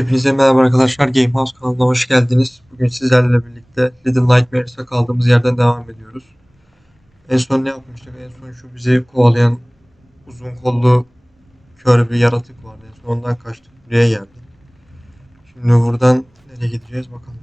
Hepinize merhaba arkadaşlar. Game House kanalına hoş geldiniz. Bugün sizlerle birlikte Little Nightmares'a kaldığımız yerden devam ediyoruz. En son ne yapmıştık? En son şu bizi kovalayan uzun kollu kör bir yaratık vardı. En son ondan kaçtık. Buraya geldik. Şimdi buradan nereye gideceğiz bakalım.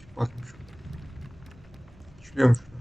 Çık bakayım şu. Şurada.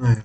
Ya.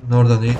Senin orada bir şey?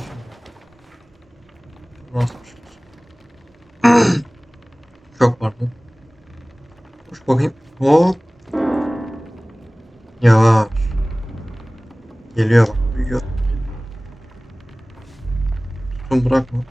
Çok pardon. Koş bakayım. Hop. Yavaş. Geliyor bak. Büyüyor. Tutun bırakma.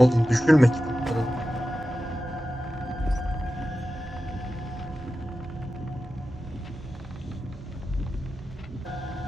Oğlum düşürme kitapları.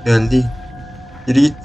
Geldi. Geri git.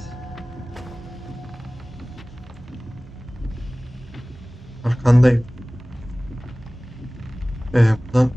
Arkandayım. Ee, buradan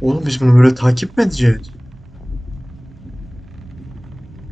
Oğlum biz bunu böyle takip mi edeceğiz?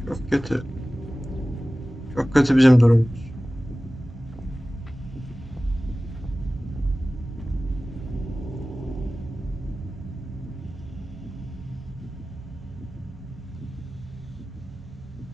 Çok kötü. Çok kötü bizim durumumuz.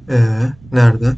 Ee, nerede?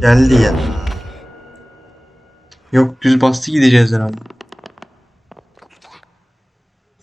Geldi ya. Yok düz bastı gideceğiz herhalde.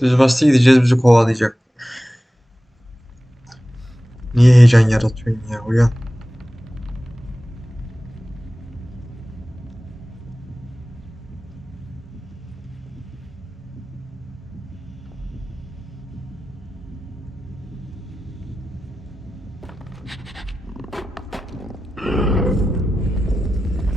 Düz bastı gideceğiz bizi kovalayacak. Niye heyecan yaratıyorsun ya uyan.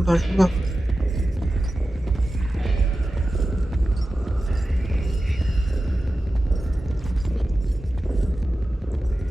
Şuradan şuradan.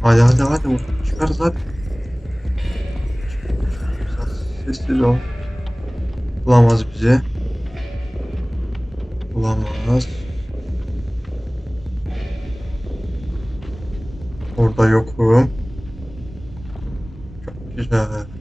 Hadi hadi hadi çıkarız hadi. Sessiz ol. Bulamaz bizi. Bulamaz. Orada yokum. Çok güzel.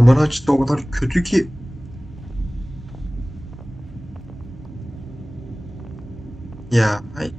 Kamera açısı o kadar kötü ki. Ya hayır.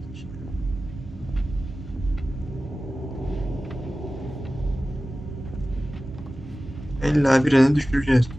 İlla birini düşüreceğiz.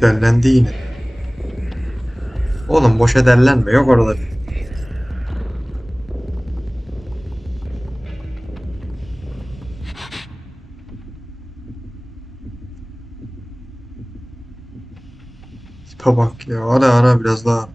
Dellendi yine. Oğlum boşa dellenme yok orada. bir. Tipe bak ya. Ara ara biraz daha.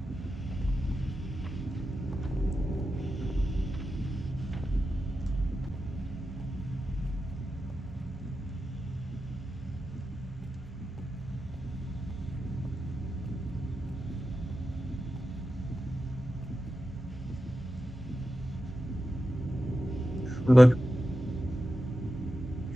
Şurada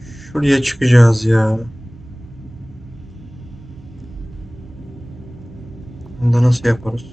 Şuraya çıkacağız ya. Bunu da nasıl yaparız?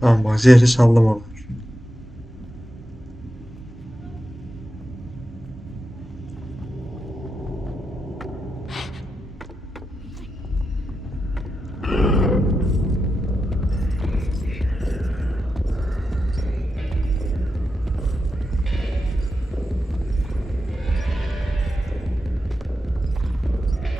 Tamam bak zehri saldım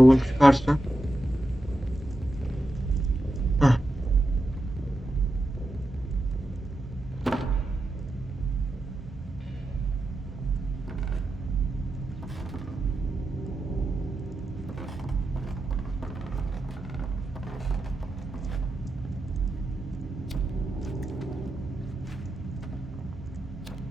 orada. Hadi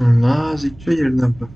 Nazikçe yerine bırak.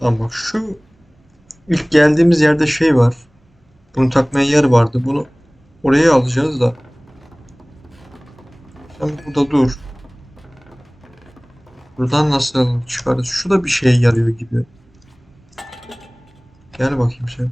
Ama şu ilk geldiğimiz yerde şey var. Bunu takmaya yer vardı. Bunu oraya alacağız da. Sen burada dur. Buradan nasıl çıkarız? Şu da bir şeye yarıyor gibi. Gel bakayım sen.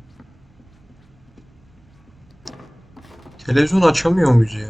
Televizyon açamıyor muyuz ya?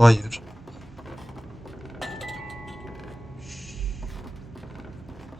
Hayır.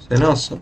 Seni alsam.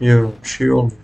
Yok bir şey olmuyor.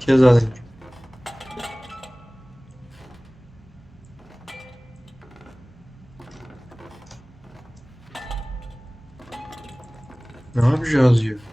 Keza deneyeceğim. Ne yapacağız ya?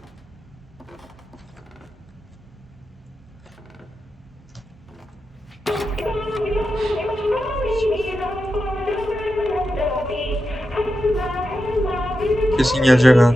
Kesin gelecek ha.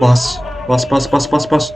Bas. Bas bas bas bas bas.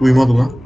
Duymadı lan.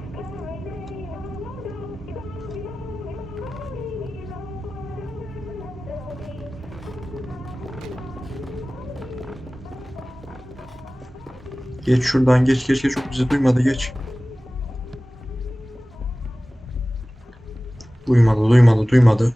Geç şuradan geç geç geç. Çok bizi duymadı geç. Duymadı duymadı duymadı.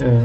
Ee.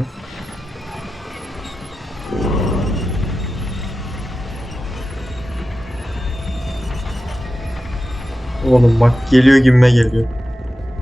Oğlum bak geliyor gibime geliyor.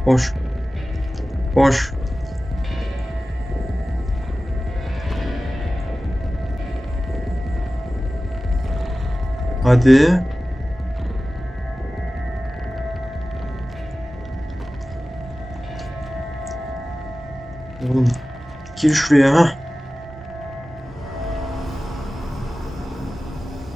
Hoş. Hoş. Hadi. Oğlum gir şuraya ha.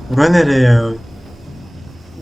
Bura nereye ya?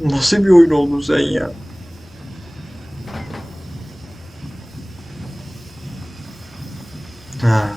Nasıl bir oyun oldun sen ya? Ha.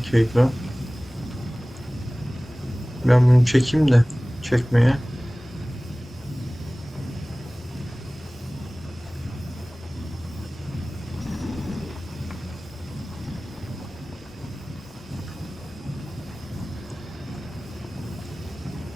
Okey. Ben bunu çekeyim de çekmeye.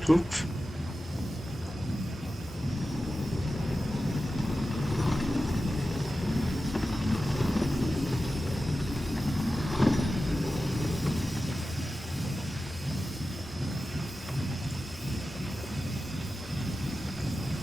Tut.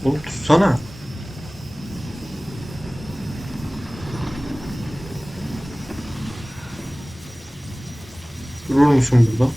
Oğlum tutsana. Durur musun burada?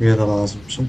Buraya da lazımsın.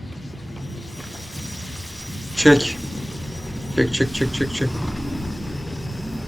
Çek. Çek çek çek çek çek.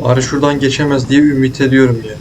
Bari şuradan geçemez diye ümit ediyorum ya.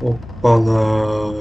Hoppala.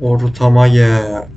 Ortama gel.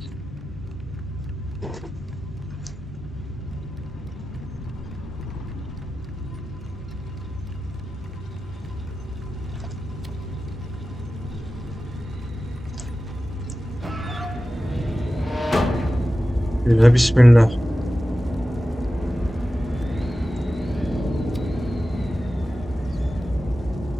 Güzel bismillah.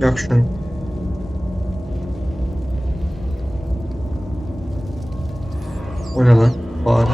Yak şunu. O ne lan? Fare.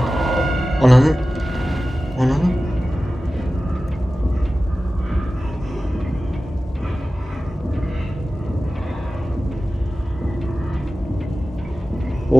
Ananın. Ananın.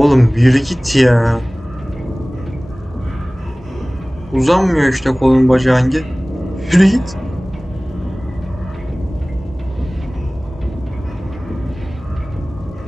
Oğlum yürü git ya. Uzanmıyor işte kolun bacağın git. Yürü git.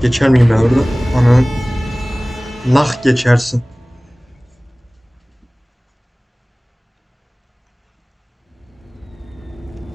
Geçer miyim ben orada? Ananın. Nah geçersin.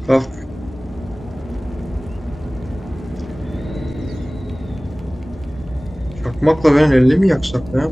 Kalk. Çakmakla ben elini mi yaksak ne?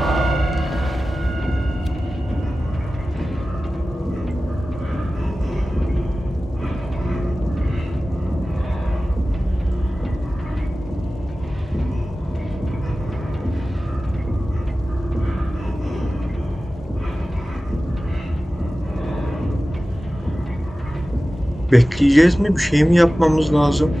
Bekleyeceğiz mi? Bir şey mi yapmamız lazım?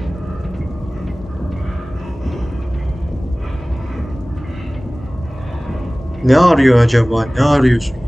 Ne arıyor acaba? Ne arıyorsun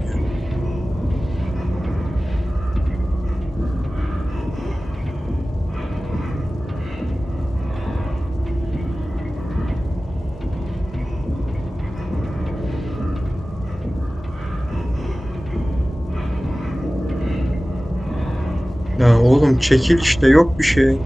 ya? Oğlum çekil işte yok bir şey.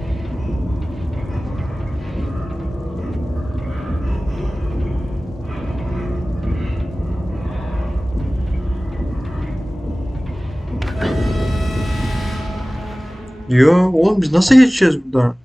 Yo oğlum biz nasıl geçeceğiz buradan?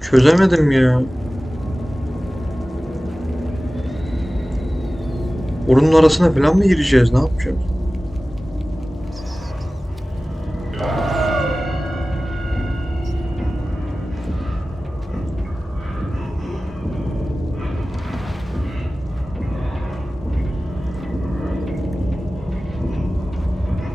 Çözemedim ya. Orunun arasına falan mı gireceğiz? Ne yapacağız?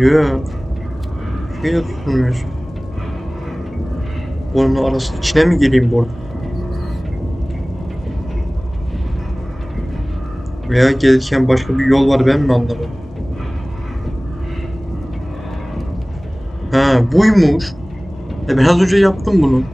Yo. Şey de tutulmuyor. Borunun arası içine mi gireyim borun? Veya gelirken başka bir yol var ben mi anlamadım? Ha buymuş. E ben az önce yaptım bunu.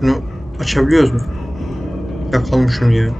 Şunu açabiliyoruz mu? Yakalım şunu ya.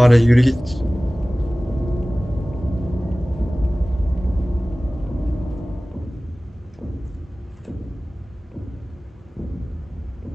Fare yürü git.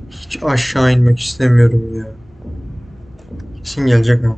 Hiç aşağı inmek istemiyorum ya. Kesin gelecek ha.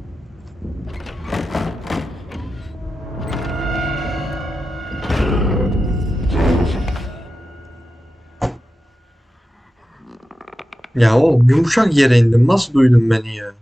Ya o yumuşak yere indim. Nasıl duydun beni ya?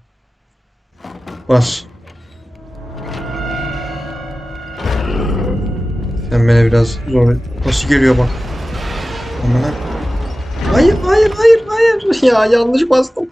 Bas. Sen beni biraz zor... Nasıl geliyor bak. Amına. Hayır hayır hayır hayır. Ya yanlış bastım.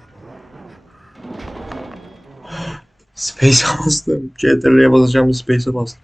Space'e bastım. CTRL'ye basacağım Space'e bastım.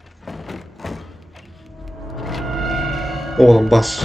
Oğlum bas.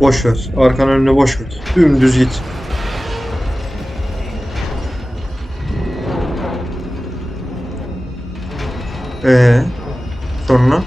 Boş ver. Arkan önüne boş ver. Dümdüz git. Ee, sonra?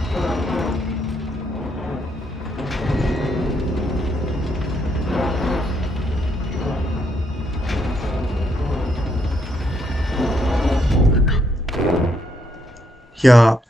Ya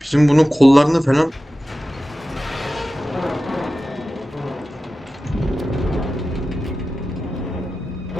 bizim bunun kollarını falan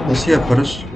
nasıl yaparız?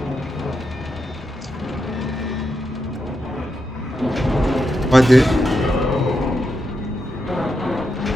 Hadi.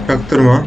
Çaktırma.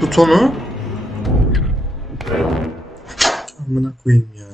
Tut onu. Amına koyayım ya.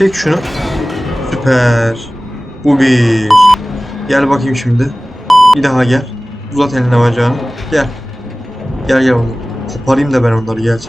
Çek şunu. Süper. Bu bir. Gel bakayım şimdi. Bir daha gel. Uzat eline bacağını. Gel. Gel gel onu. Koparayım da ben onları gel.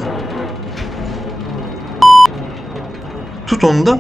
Tut onu da.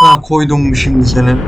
Ha koydum mu şimdi senin?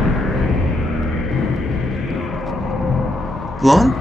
Lan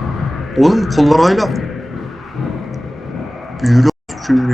oğlum kollar hala büyülü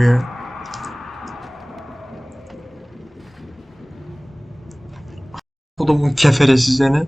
ya. Adamın keferesi seni.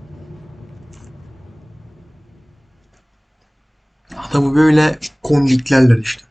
Adamı böyle kondiklerler işte.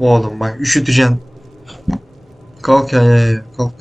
Oğlum bak üşüteceksin. Kalk ya, ya, ya kalk.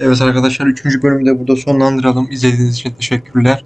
Evet arkadaşlar 3. bölümü de burada sonlandıralım. İzlediğiniz için teşekkürler.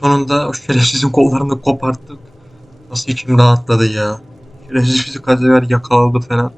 Sonunda o şerefsizin kollarını koparttık. Nasıl içim rahatladı ya. Şerefsiz bizi kazever yakaladı falan.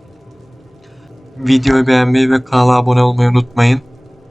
Videoyu beğenmeyi ve kanala abone olmayı unutmayın.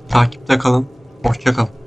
Takipte kalın. Hoşça kalın.